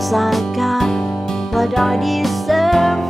guess I got what I deserve.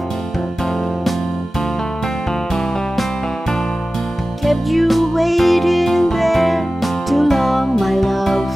Kept you waiting there too long, my love.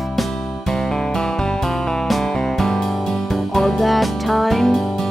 All that time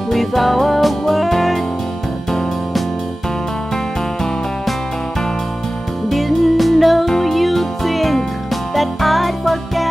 without a word. Didn't know you'd think that I'd forget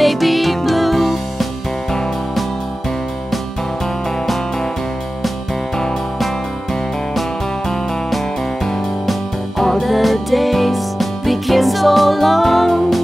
baby blue. All the days became so long.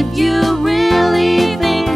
If you really think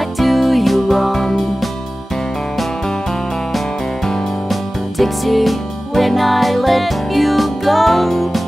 I do you wrong, Dixie, when I let you go,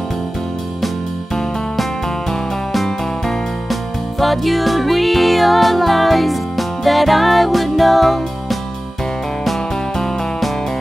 thought you'd realize that I would know.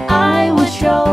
I would show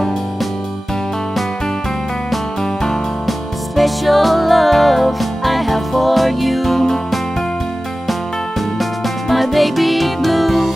special love I have for you, my baby blue.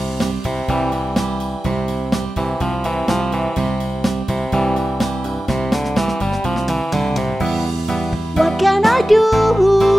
What can I do?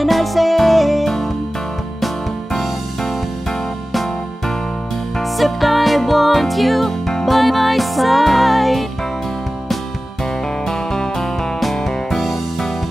Can I say? Except I want you by my side.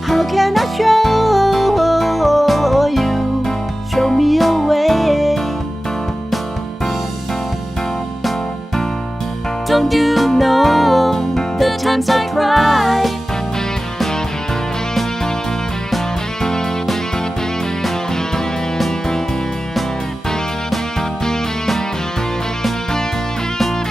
How can I show you? Show me a way. Don't you know the times I cried?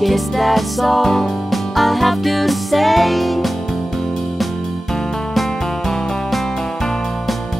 Guess that's all I have to say.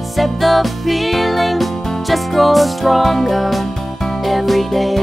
Except the feeling just grows stronger every day.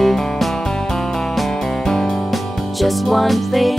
Just one thing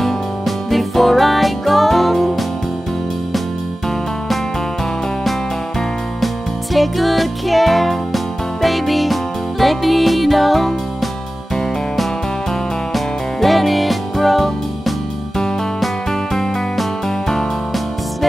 before I go. Take good care, baby. Let me know.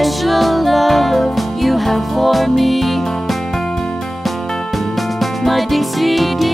Special love you have for me, my Dixie.